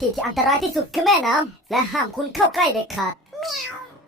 ที่ที่อันตรายที่สุดคือแม่น้ำและห้ามคุณเข้าใกล้เด็ดขาด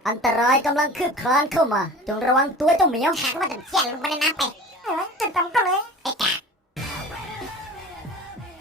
อันตรายกำลังคืบคลานเข้ามา จงระวังตัวเจ้าเหมียวหากว่าจะเที่ยลงไปในน้ำไปเออจนตำก็เลย ไอ้กา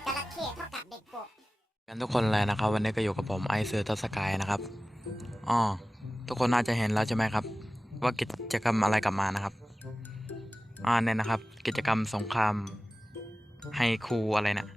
จระเข้เท่ากับเด็กโปะกันทุกคนเลยนะครับ วันนี้ก็อยู่กับผมไอเซอร์ทัสกายนะครับอ๋อทุกคนน่าจะเห็นแล้วใช่ไหมครับ ว่ากิจกรรมอะไรกลับมานะครับอ่าเนี่ยนะครับ กิจกรรมสงครามไฮคูอะไรนะ่ะ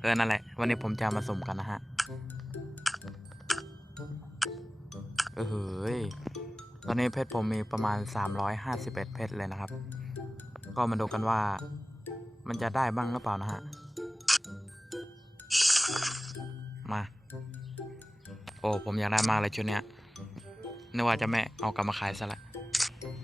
เออนั่นแหละ วันนี้ผมจะมาสมกันนะฮะเออเฮ้ยตอนนี้เพชรผมมีประมาณ 351 เพชรเลยนะครับ ก็มาดูกันว่า มันจะได้บ้างหรือเปล่านะฮะ มา โอ้ ผมอยากได้มากเลยชุดเนี้ยนึกว่าจะไม่เอากลับมาขายซะละ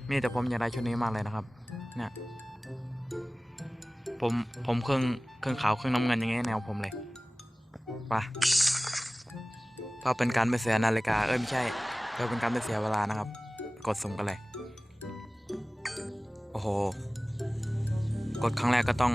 มีแต่ผมอยากได้ชุดนี้มากเลยนะครับ เนี่ย ผมผมเครื่องเครื่องขาวเครื่องน้ำเงินย่างเงี้ยแนวผมเลยไปะเพื่อเป็นการไม่เสียนาฬิกาเอ้ยไม่ใช่เพื่อเป็นการไม่เสียเวลานะครับ กดสุ่มกันเลย โอ้โห กดครั้งแรกก็ต้อง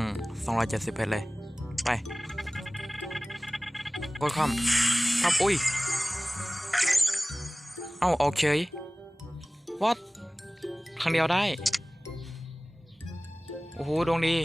270เพชรเลย ไป กดข้ามข้ามอุ้ย เอ้าออเฉยวัดครั้งเดียวได้ โอ้โหดวงดี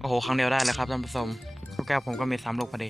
โอ้โห ครั้งเดียวได้เลยครับท่านผู้ชมลูกแก้วผมก็มีสามลูกพอดี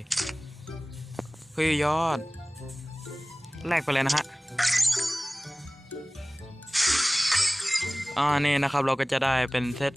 เฮ้ย ยอด แลกไปเลยนะฮะ อ่า นี่นะครับเราก็จะได้เป็นเซต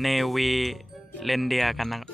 เนวีเลนเดียกันนะครับ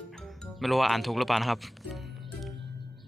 ไม่รู้ว่าอ่านถูกหรือเปล่านะครับ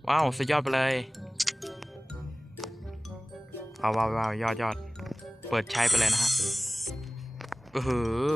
ว้าว สุดยอดไปเลยว้าวว้าววาวยอดยอด เปิดใช้ไปเลยนะฮะเออหือ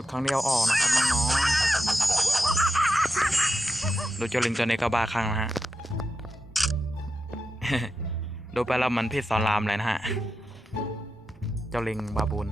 ดครั้งเดียวออกนะครับน้องๆดูเจ้าลิงตัวนี้ก็บ้าคลั่งนะฮะดูไปแล้วมันพี่สอนรามเลยนะฮะ เจ้าลิงบาบูน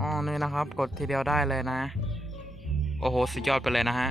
อ๋อนี่นะครับ กดทีเดียวได้เลยนะ โอ้โห สุดยอดไปเลยนะฮะ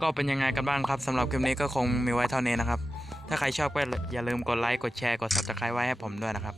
ก็เป็นยังไงกันบ้างครับสำหรับคลิปนี้ก็คงมีไว้เท่านี้นะครับ ถ้าใครชอบก็อย่าลืมกดไลค์ กดแชร์ กด subscribe ไว้ให้ผมด้วยนะครับ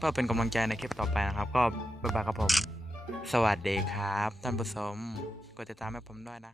เพื่อเป็นกำลังใจในคลิปต่อไปนะครับ ก็บ๊ายบายครับผม สวัสดีครับ ท่านผู้ชมกดติดตามให้ผมด้วยนะ